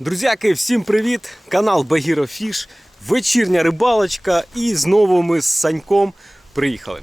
Друзяки, всім привіт! Канал Багіро Фіш, вечірня рибалочка і знову ми з Саньком приїхали.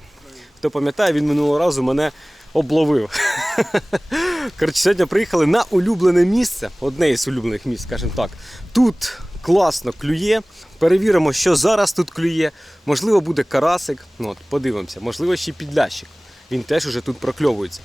Хто пам'ятає, він минулого разу мене обловив. Коротше, сьогодні приїхали на улюблене місце, одне із улюблених місць, скажімо так. Тут класно клює. Перевіримо, що зараз тут клює. Можливо, буде карасик. Ну, от, подивимося, можливо, ще підлящик. Він теж уже тут прокльовується.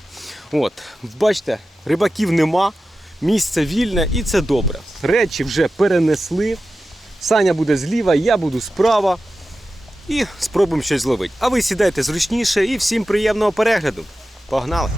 От, бачите, рибаків нема, місце вільне і це добре. Речі вже перенесли. Саня буде зліва, я буду справа. І спробуємо щось зловити. А ви сідайте зручніше і всім приємного перегляду. Погнали!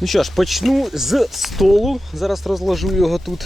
Ну що ж, почну з столу. Зараз розложу його тут.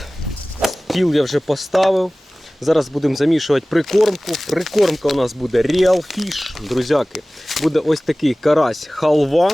Тіл я вже поставив. Зараз будемо замішувати прикормку. Прикормка у нас буде Real Fish, друзяки. Буде ось такий карась халва.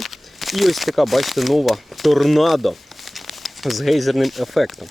І ось така, бачите, нова торнадо з гейзерним ефектом.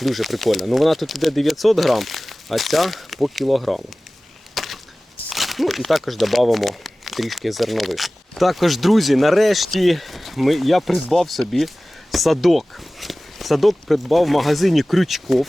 Дуже прикольно. Ну вона тут іде 900 грам, а ця по кілограму. Ну і також додамо трішки зернових. Також, друзі, нарешті ми, я придбав собі садок. Садок придбав в магазині Крючков.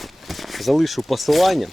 Залишу посилання.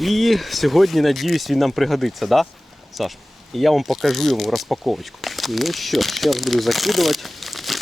І сьогодні, надіюсь, він нам пригодиться, да, Саш? І я вам покажу йому розпаковочку. Ну що, зараз буду закидувати.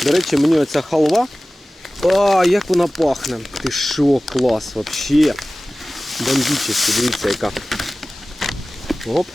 До речі, мені оця халва. А, як вона пахне. Ти що, клас, взагалі. Бомбічески, дивіться яка. Оп.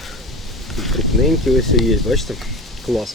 Крупненькі ось є, бачите? Клас.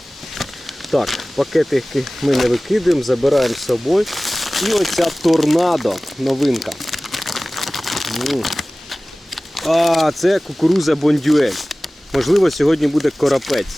Так, пакетики ми не викидаємо, забираємо з собою. І оця торнадо, новинка. А, це кукуруза бондюель. Можливо, сьогодні буде коропець.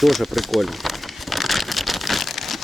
Теж прикольно.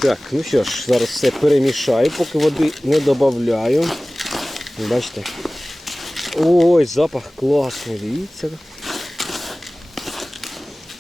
Так, ну що ж, зараз все перемішаю, поки води не додаю. Бачите? Ой, запах класний, дивіться.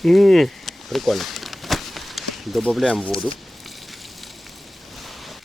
Ммм, прикольно. Додаємо воду.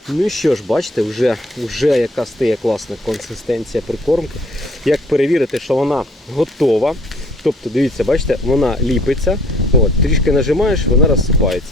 Ну що ж, бачите, вже, вже яка стає класна консистенція прикормки. Як перевірити, що вона готова. Тобто, дивіться, бачите, вона ліпиться. От, трішки нажимаєш, вона розсипається.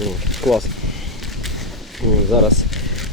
От, клас. От, зараз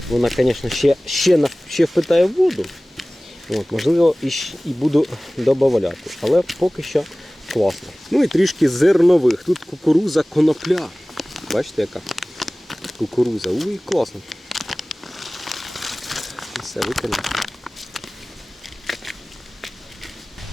вона, звісно, ще, ще, ще впитає воду. От, можливо, і, і буду додавати. Але поки що класно. Ну і трішки зернових. Тут кукуруза конопля. Бачите, яка? Кукуруза. Уй, класно. Все, викинемо.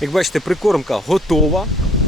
Як бачите, прикормка готова.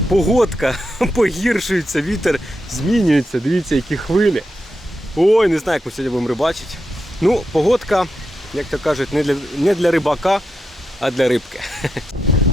Погодка погіршується, вітер змінюється. Дивіться, які хвилі. Ой, не знаю, як ми сьогодні будемо рибачити. Ну, погодка, як то кажуть, не для, не для рибака, а для рибки.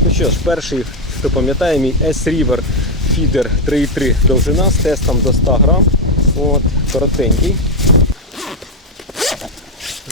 Ну що ж, перший, хто пам'ятає, мій S-River Feeder 3,3 довжина з тестом до 100 грам. От, коротенький.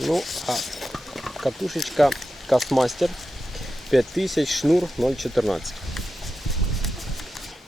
Ну, а катушечка Кастмастер 5000 шнур 0,14.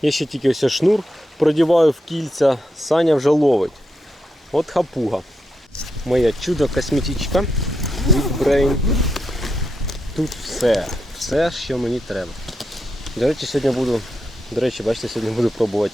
Я ще тільки ось шнур продіваю в кільця, Саня вже ловить. От хапуга. Моя чудо косметичка від Brain. Тут все, все, що мені треба. До речі, сьогодні буду, до речі, бачите, сьогодні буду пробувати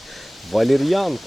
валір'янку.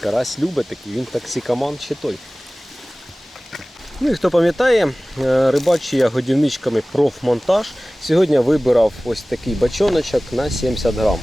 Карась любить такий, він токсикоман ще той. Ну і хто пам'ятає, е, рибачу я годівничками профмонтаж. Сьогодні вибирав ось такий бачоночок на 70 грам.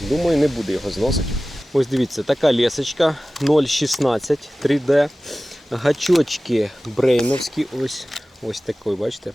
Думаю, не буду його зносити. Ось дивіться, така лесочка 0,16 3D. Гачочки брейновські, ось ось такої, бачите,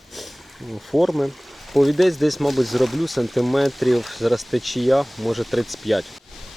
форми. Повідець десь, мабуть, зроблю сантиметрів зараз течія, може 35.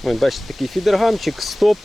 Ось, бачите, такий фідергамчик, стоп,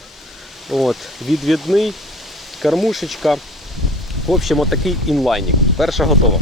от, відвідний, кормушечка. В общем, отакий інлайнік. Перша готова.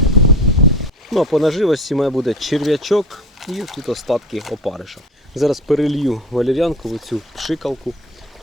Ну а по наживості має буде черв'ячок і тут остатки опариша. Зараз перелью валер'янку в цю пшикалку,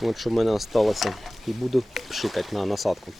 от що в мене залишилося, і буду пшикати на насадку.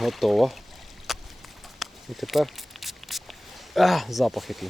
Готово. І тепер а, запах який.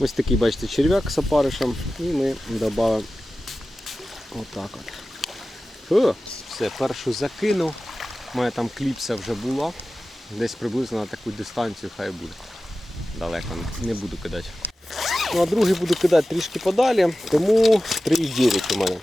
Ось такий, бачите, черв'як з опаришем. І ми додамо отак от. Фу, все, першу закинув. У мене там кліпса вже була. Десь приблизно на таку дистанцію хай буде. Далеко не буду кидати. Ну а другий буду кидати трішки подалі, тому 3,9 у мене.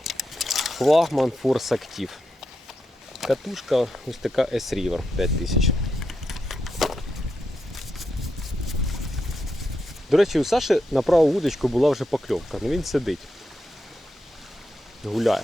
Флагман Force Active. Катушка ось така S-River 5000. До речі, у Саші на праву вудочку була вже покльовка, але він сидить. Гуляє.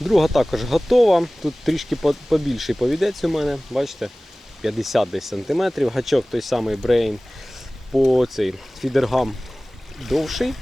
Друга також готова. Тут трішки побільший повідець у мене, бачите, 50 десь сантиметрів. Гачок той самий Brain по цей фідергам довший.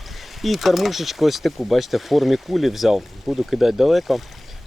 І кормушечку ось таку, бачите, в формі кулі взяв. Буду кидати далеко.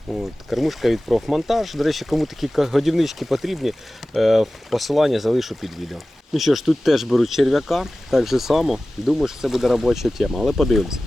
От, кормушка від профмонтаж. До речі, кому такі годівнички потрібні, е, посилання залишу під відео. Ну що ж, тут теж беруть черв'яка, так же само. Думаю, що це буде робоча тема, але подивимося.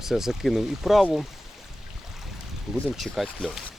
Все, закинув і праву. Будемо чекати кльов.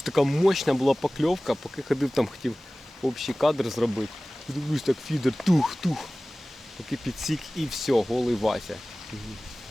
Така мощна була покльовка, поки ходив там, хотів общий кадр зробити. І Дивлюсь, так фідер тух-тух. Поки підсік і все, голий Вася.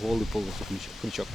Голий повністю крючок.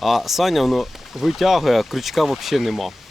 А Саня воно витягує, а крючка взагалі нема.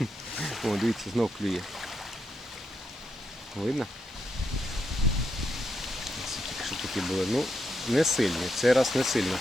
О, дивіться, знов клює. Видно? Що такі були. Ну, не сильні. Цей раз не сильно.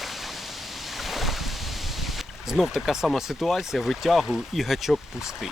Знов така сама ситуація, витягую і гачок пустий.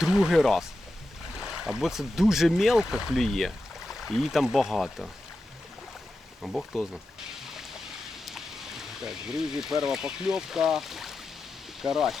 Другий раз. Або це дуже мелко клює, і її там багато. Або хто знає. Так, друзі, перша покльовка. Карась.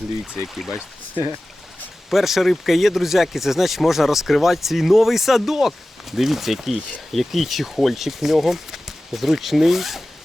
Дивіться, який, бачите. Перша рибка є, друзяки, це значить можна розкривати свій новий садок. Дивіться, який, який чехольчик в нього. Зручний,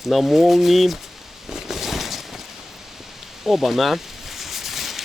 на молнії. Оба-на.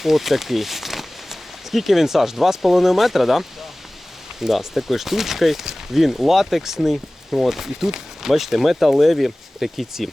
От такий. Скільки він, Саш? 2,5 метра, так? Да? Да, з такою штучкою. Він латексний. От. І тут, бачите, металеві такі ці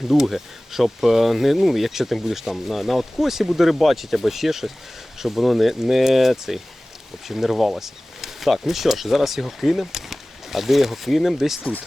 дуги, щоб е, не, ну, якщо ти будеш там на, на откосі буде рибачити або ще щось, щоб воно не, не цей, в общем, не рвалося. Так, ну що ж, зараз його кинемо. А де його кинемо? Десь тут.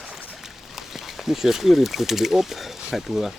Ну що ж, і рибку туди. Оп, хай пливе.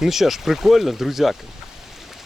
Ну що ж, прикольно, друзяки.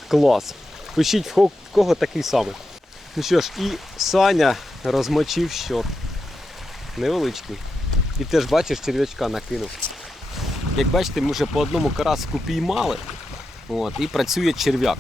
Клас. Пишіть в кого такий самий. Ну що ж, і Саня розмочив щот. Невеличкий. І теж бачиш, черв'ячка накинув. Як бачите, ми вже по одному караску піймали. От, і працює черв'як.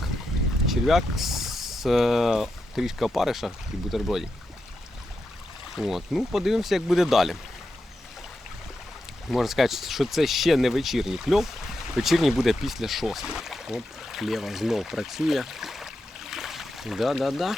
Черв'як з е, трішки опариша і бутербродів. От, ну, подивимося, як буде далі. Можна сказати, що це ще не вечірній кльов. Вечірній буде після шостої. Оп, ліва знов працює. Да-да-да.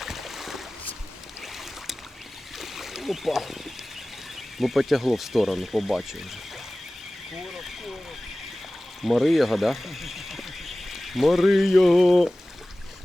Опа. Бо потягло в сторону, побачив вже. Мори його, да? Мори його.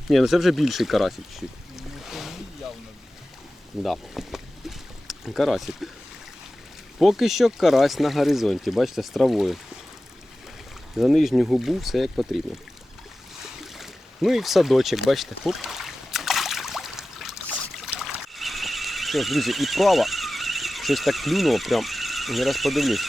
Ні, ну це вже більший карасик чуть. Да. Карасик. Поки що карась на горизонті, бачите, з травою. За нижню губу все як потрібно. Ну і в садочок, бачите, хоп. Що ж, друзі, і право. Щось так клюнуло, прям не раз подивлюсь.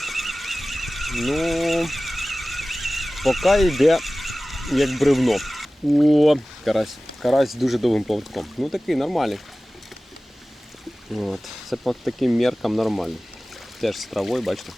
Ну поки йде як бревно. О, карась. Карась з дуже довгим поводком. Ну такий нормальний. От. Це по таким меркам нормально. Теж з травою, бачите.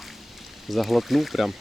Заглотнув прям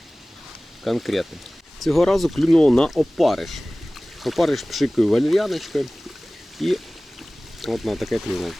конкретно. Цього разу клюнуло на опариш. Опариш пшикою валер'яночкою і от на таке клюнуло.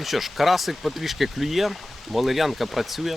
Ну що ж, карасик потрішки клює, валер'янка працює.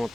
От.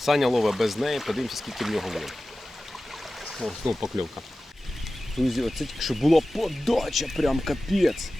Саня ловить без неї, подивимося, скільки в нього буде. О, знову покльовка. Друзі, оце тільки що була подача, прям капець.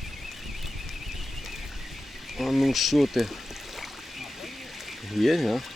А ну що ти? Є, а?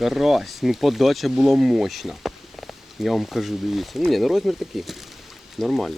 Карась, ну подача була мощна. Я вам кажу, дивіться. Ну, ні, ну розмір такий. Нормально.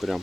Прям.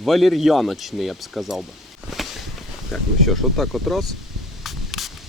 Валер'яночний, я б сказав би. Так, ну що ж, отак от раз.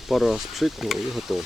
Пару раз пшикнув і готово.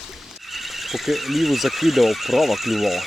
Поки ліву закидував, право клювала.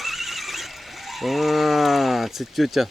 А, це тетя.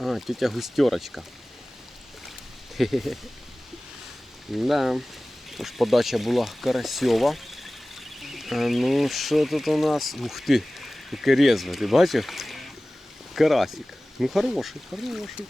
А, тетя густерочка. Хе-хе-хе. Да. Тож подача була карасьова. Ну що тут у нас? Ух ти, яке резве, ти бачив? Карасик. Ну хороший, хороший.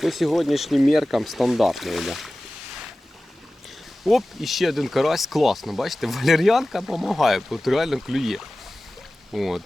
По сьогоднішнім меркам стандартний йде. Оп, і ще один карась, класно, бачите, валер'янка допомагає, тут реально клює. От.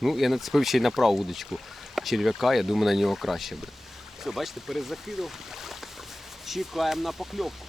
Ну, я нацепив ще й на праву удочку черв'яка, я думаю, на нього краще буде. Все, бачите, перезакинув. Чекаємо на покльовку.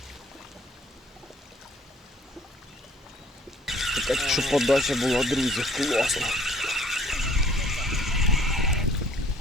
Така що подача була, друзі, класно.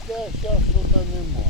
Це зараз що нема.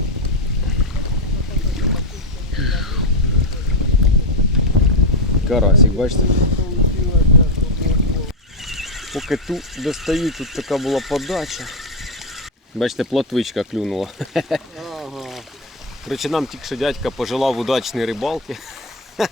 Карасик, бачите? Поки тут достаю, тут така була подача. Бачите, плотвичка клюнула. Ага. Короче, нам тільки що дядька пожелав удачної рибалки.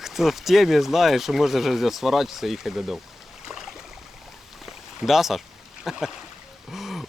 Хто в темі знає, що можна вже сворачатися і їхати додому. Да, Саш?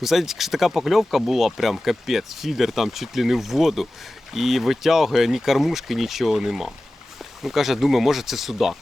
У Сані тільки що така покльовка була, прям капець. Фідер там чуть ли не в воду і витягує ні кормушки, нічого нема. Ну каже, думаю, може це судак.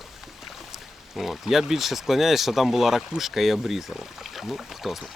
От. Я більше склоняюсь, що там була ракушка і обрізала. Ну, хто знає.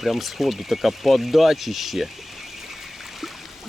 Прям сходу така подачище.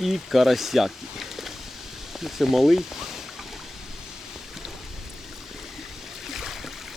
І карасяк. Ну, Це малий.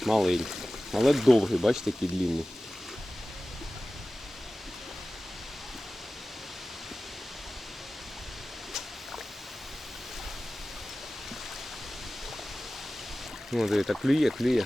Маленький. Але довгий, бачите, який длинний. Ну, дивіться, клює, клює.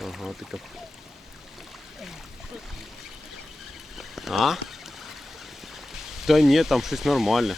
Ага, така. А? Та ні, там щось нормальне.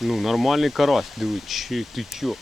Ну, нормальний карась. Диви, чи ти чо?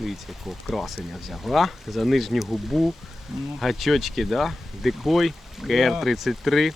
Дивіться, якого красення взяв, а? За нижню губу, Ну. гачочки, да? Дикой, КР-33.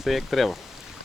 Все як треба.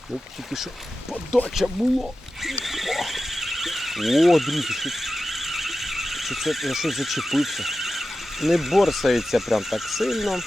От тільки що подача була. О, друзі, що, що це на щось зачепився. Не борсається прям так сильно.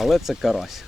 Але це карась.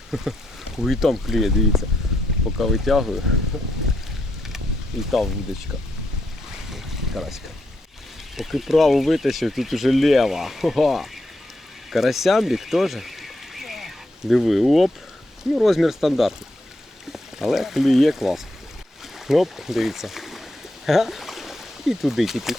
І там кліє, дивіться. Поки витягую. І там вудочка. Караська. Поки праву витащив, тут уже лева. Ха-ха. Карасямбік теж. Диви, оп. Ну, розмір стандартний. Але клює клас. Оп, дивіться. І туди тільки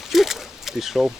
пішов.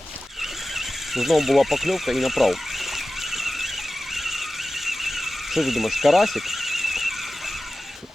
Знову була покльовка і направо. Що ти думаєш, карасик?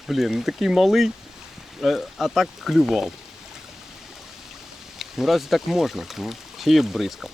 Блін, ну такий малий, е, а так клював. Ну разве так можна? Ну, ще й бризкав.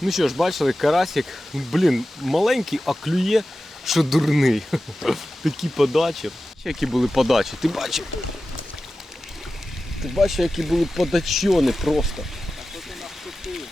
Ну що ж, бачили, карасик, блін, маленький, а клює, що дурний. Такі подачі. Ще які були подачі, ти бачив? Ти бачив, які були подачони просто.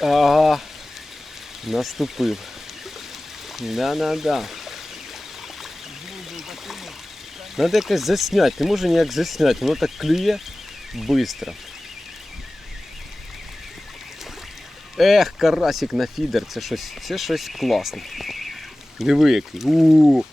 Ага. Наступив. Да-да-да. Надо якось заснять, не можу ніяк заснять, воно так клює швидко. Ех, карасик на фідер, це щось, це щось класне. Диви який. У.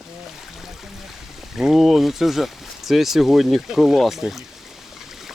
О, ну це вже це сьогодні класний.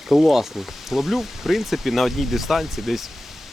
Класний. Ловлю, в принципі, на одній дистанції десь,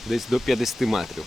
десь до 50 метрів.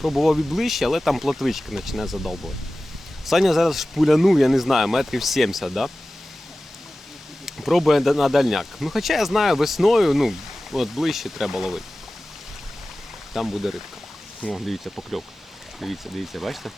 Пробував і ближче, але там платвичка починає задовбувати. Саня зараз шпулянув, я не знаю, метрів 70, да? Пробує на дальняк. Ну хоча я знаю, весною, ну, от ближче треба ловити. Там буде рибка. О, дивіться, покльовка. Дивіться, дивіться, бачите?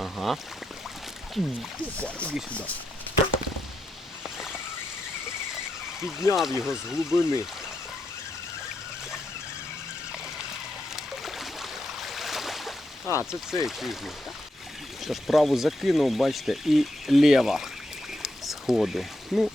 Ага. Іди сюди. Підняв його з глибини. А, це цей чижний. Що ж, праву закинув, бачите, і ліва сходу. Ну,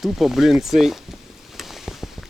тупо, блін, цей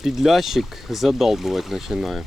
підлящик задалбувати починає.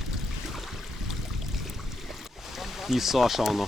І Саша воно.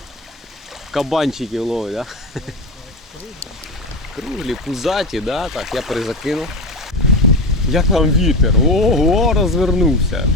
Кабанчики ловить, да? Круглі, пузаті, да? Так, я перезакинув. Як там вітер? Ого, розвернувся.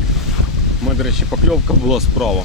У мене, до речі, покльовка була справа.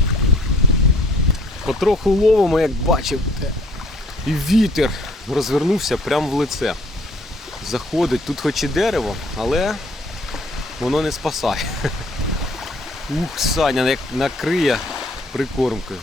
Потроху ловимо, як бачив. І вітер розвернувся прямо в лице. Заходить, тут хоч і дерево, але воно не спасає. Ух, Саня як накриє прикормкою.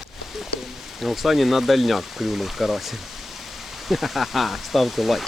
А у Сані на дальняк клюнув карасі. Ставте лайк.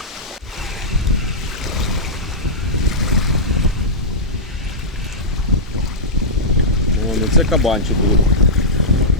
ну це кабанчик буде.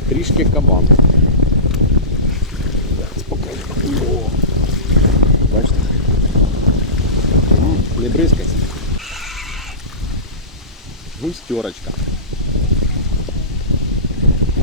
Трішки кабан. Зараз покажу. О! Бачите? М, Не бризкайся. Густерочка.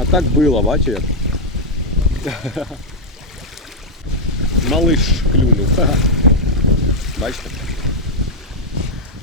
А так було, бачив як? Малиш клюнув. Бачите?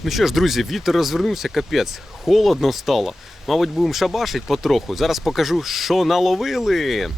Ну що ж, друзі, вітер розвернувся, капець. Холодно стало. Мабуть, будемо шабашить потроху. Зараз покажу, що наловили.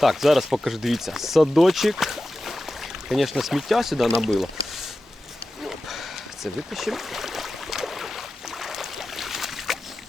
Так, зараз покажу, дивіться, садочок. Звісно, сміття сюди набило. Це витащимо.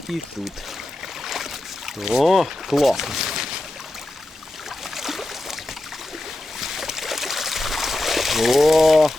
І тут. О, класно. О,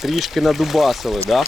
трішки надубасили, да?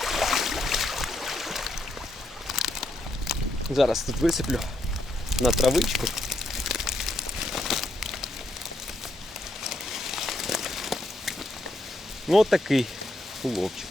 Зараз тут висиплю на травичку. Ну, от такий уловчик.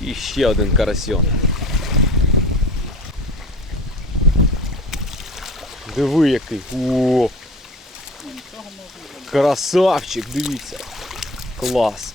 І ще один карасьон. Диви який. О! Красавчик, дивіться. Клас.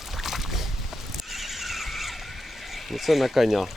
Оце на коня.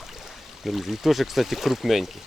Друзі. І теж, кстати, крупненький.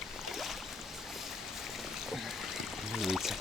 Дивіться.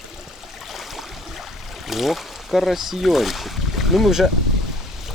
Ох, карасьйончик. Ну ми вже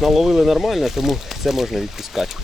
наловили нормально, тому це можна відпускати.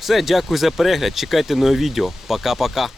Все, дякую за перегляд. Чекайте нове відео. Пока-пока.